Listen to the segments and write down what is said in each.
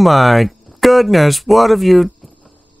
my goodness, what have you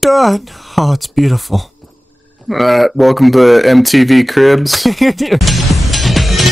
done? Oh, it's beautiful. Alright, welcome to MTV Cribs.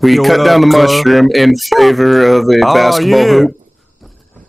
We Yo, cut down the mushroom in favor of a Oh, basketball yeah. hoop.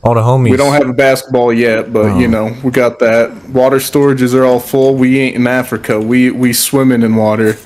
All the homies. We don't have a basketball yet, but Oh. you know, we got that. Water storages are all full. We ain't in Africa. We we swimming in water.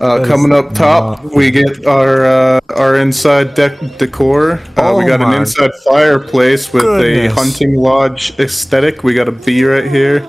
Uh, coming up top, we get our uh, our inside deck decor. Uh, we Oh got an inside fireplace with goodness. a hunting lodge aesthetic. We got a bee right here.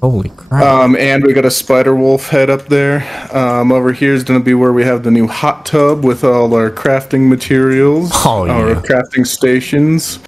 Holy crap. Um, and we got a spider wolf head up there. Um, over here is going to be where we have the new hot tub with all our crafting materials. Oh, Our crafting stations.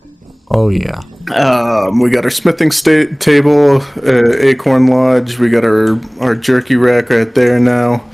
Oh, yeah. Um, we got our smithing sta- table, uh, acorn lodge. We got our our jerky rack right there now.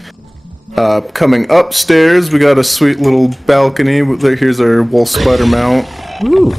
Uh, coming upstairs, we got a sweet little balcony. Here's our wolf spider mount. Ooh.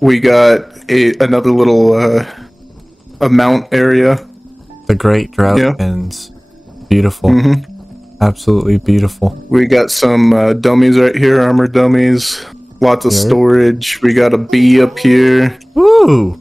We got a another little uh, a mount area. The great drought Yeah. ends. Beautiful. Mhm. Absolutely beautiful. We got some uh, dummies right here, armor dummies. Lots of storage. We got a bee up here. Woo!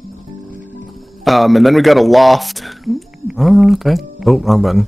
Um, and then we got a loft. Oh, okay. Oh, wrong button.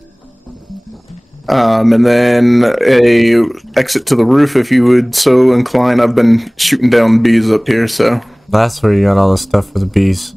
Um, and then a exit to the roof if you would so incline. I've been shooting down bees up here, so That's where you got all the stuff for the bees.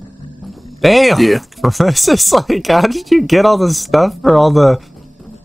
Damn! Yeah. this is like, how did you get all the stuff for all the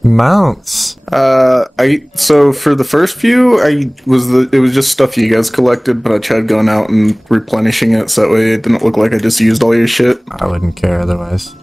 mounts? uh, I so for the first few, I was the it was just stuff you guys collected, but I tried going out and replenishing it so that way it didn't look like I just used all your shit. I wouldn't care otherwise.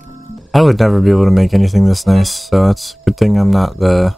I would never be able to make anything this nice, so it's a good thing I'm not the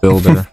builder.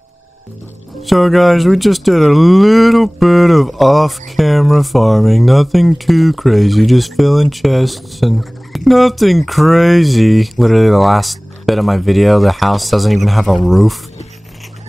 so guys, we just did a little bit of off-camera farming. Nothing too crazy, just filling chests and nothing crazy. Literally the last bit of my video, the house doesn't even have a roof.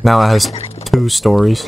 Now it has two stories.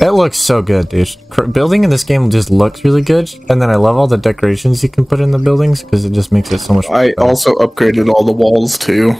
It looks so good, dude. Building in this game just looks really good, and then I love all the decorations you can put in the buildings because it just makes it so much. I better. also upgraded all the walls too.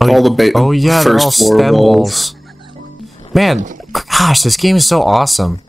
Oh, all the oh yeah, first all floor stem walls. walls. Man, gosh, this game is so awesome.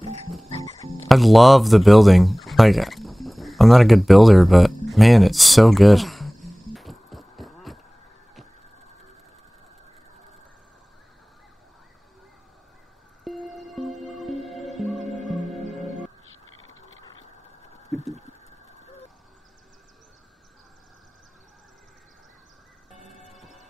I love the building. Like, I'm not a good builder, but man, it's so good.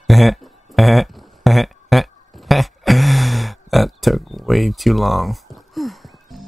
that took way too long.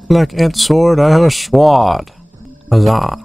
Black ant sword, I have a sword. Huzzah.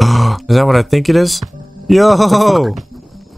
is that what I think it is? Yo!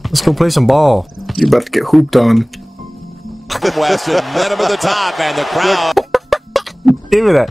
Let's go play some ball. You about to get hooped on. Weston led him to the top, and the crowd Give me that.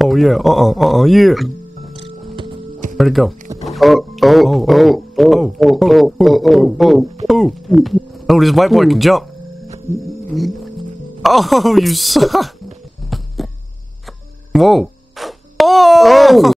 Oh yeah. Uh-oh. Uh uh. Yeah. Where'd it go? Oh, oh, oh, oh, oh, oh, oh, oh, oh, Oh. Oh, this white boy can jump. Oh, you suck. Whoa. Oh.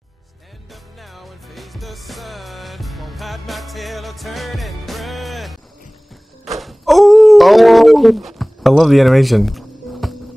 Oh. Oh, I love the animation.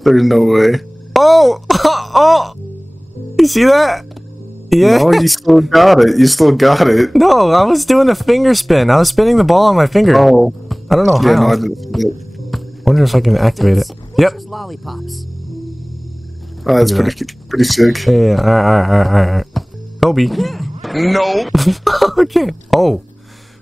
there's no way. Oh. Oh. You see that? Yeah. Oh, you still got it. You still got it. No, I was doing a finger spin. I was spinning the ball on my finger. Oh, I don't know yeah, no, how. I didn't. wonder if I can activate it. Yep. Just lollipops. Oh, that's Look at pretty, pretty sick. Yeah, yeah. All right, all right, all right, all right. Kobe. no. okay. Oh,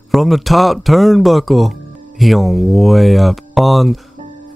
from the top turnbuckle. He on way up on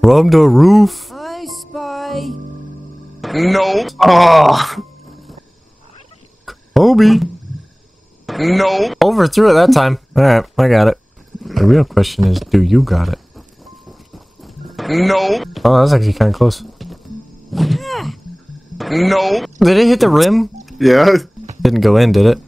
from the roof. I spy. No. Oh, Kobe No. overthrew it that time. All right, I got it. The real question is, do you got it? No. Oh, that's actually kind of close. No. Did it hit the rim? yeah. Didn't go in, did it?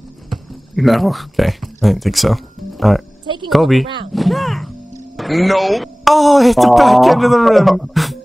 No. Okay, I didn't think so. All right. Taking Kobe. a. No. Oh, it hit the back end of the rim.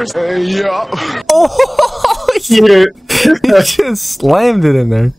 Oh, yeah. Oh, Yeah. just slammed it in there.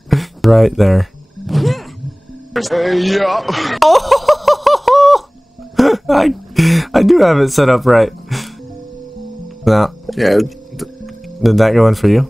Right there. Yeah. Oh! I, I do have it set up right. No, Yeah. did that go in for you?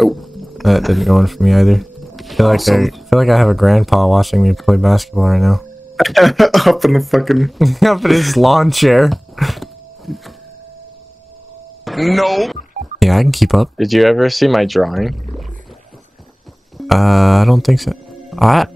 Oh. That didn't go in for me either. I feel like I Awesome. feel like I have a grandpa watching me play basketball right now. Up in the fucking. Up in his lawn chair. No. Yeah, I can keep up. Did you ever see my drawing? Uh, I don't think so. I,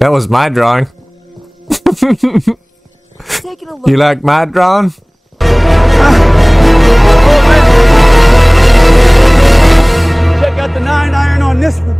that was my drawing. Taking a look. You like my drawing? Check out the nine iron on this one.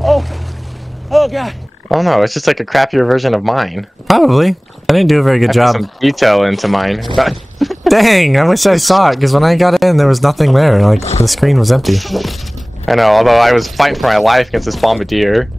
Oh, oh god. Oh no, it's just like a crappier version of mine. Probably. I didn't do a very good I put job. some detail into mine. Dang, I wish I saw it because when I got in, there was nothing there. Like the screen was empty. I know, although I was fighting for my life against this bombardier.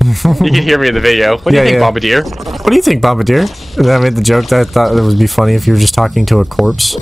you can hear me in the video. What do Yeah, you think, yeah. bombardier? What do you think, Bombardier? And then I made the joke that I thought it would be funny if you were just talking to a corpse.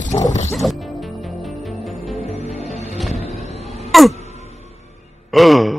Gabby,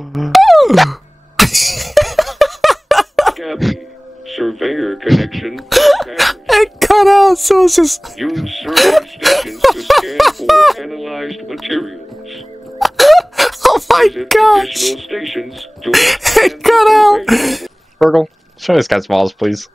surveyor connection. It cut out, so it's just. Use survey stations to scan for analyzed materials. Oh my Visit gosh! stations to It cut out! BURG.L, show me this guy's balls, please.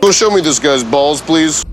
Go show me this guy's balls, please.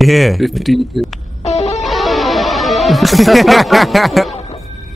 Yeah, 50.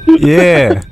yeah.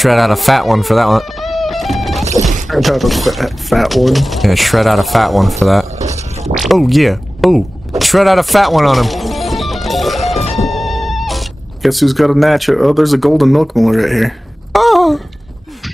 Shred out a fat one for that one. Turned out a fat, fat one. Yeah, shred out a fat one for that. Oh yeah. Oh, shred out a fat one on him. Guess who's got a nacho? Oh, there's a golden milk molar right here. Oh,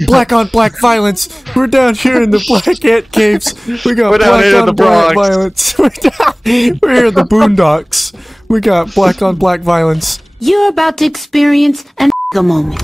black on black violence. We're down here in the black ant caves. We got We're down black here in on the black Bronx. violence. We're, down, we're here in the boondocks. We got black on black violence. You're about to experience a nigga moment.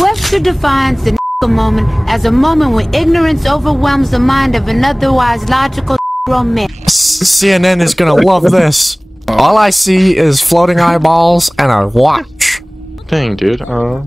Webster defines the nigga moment as a moment when ignorance overwhelms the mind of an otherwise logical man. CNN is gonna love this. All I see is floating eyeballs and a watch. Dang, dude. Uh,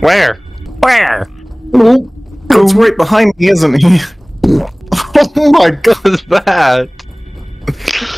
where? Where? It's right behind me, isn't he? oh my god, What's that?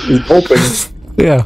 he's open. Yeah.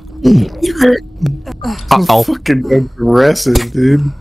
Uh oh. Fucking aggressive, dude.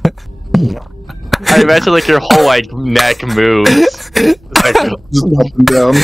I imagine like your whole like neck moves. It's like, Just up and down.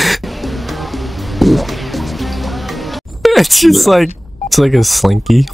It's just like it's like a slinky.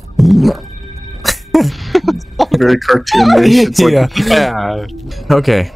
Very cartoonish. It's like yeah. yeah. Okay.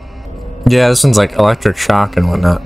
Yeah, this one's like electric shock and whatnot.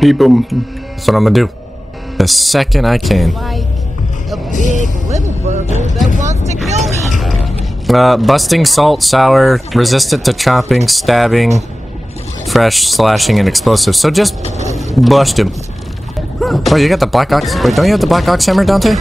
beep him. That's what I'm gonna do. The second I can. Uh, busting, salt, sour, resistant to chopping, stabbing, fresh, slashing, and explosive. So just bust him. Oh, you got the Black Ox? Wait, don't you have the Black Ox hammer, Dante?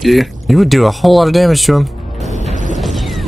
Yeah. You would do a whole lot of damage to him.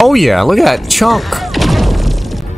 Oh yeah, look at that chunk.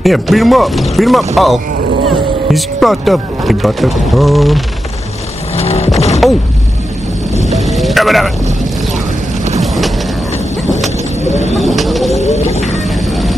Yeah, beat him up. Beat him up. Uh oh. He's about to. He's about to. Um. Oh. Damn it, damn it.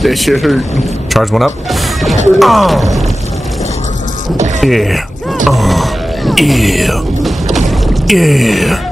That shit hurt. Charge one up. Oh. Yeah. Oh. Yeah. Yeah.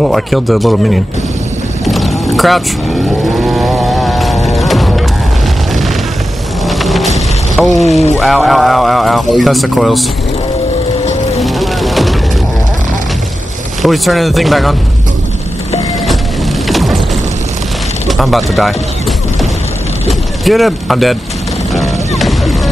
Oh, I killed the little minion. Crouch. Oh, ow, ow, ow, ow, ow. That's the coils. Oh, he's turning the thing back on. I'm about to die. Get him! I'm dead.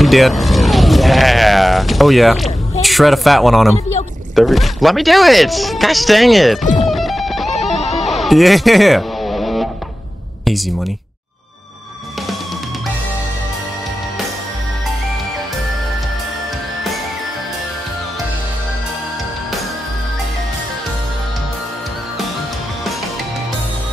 He dead. Yeah. Oh yeah. Shred a fat one on him. Let me do it! Gosh dang it! Yeah. Easy money.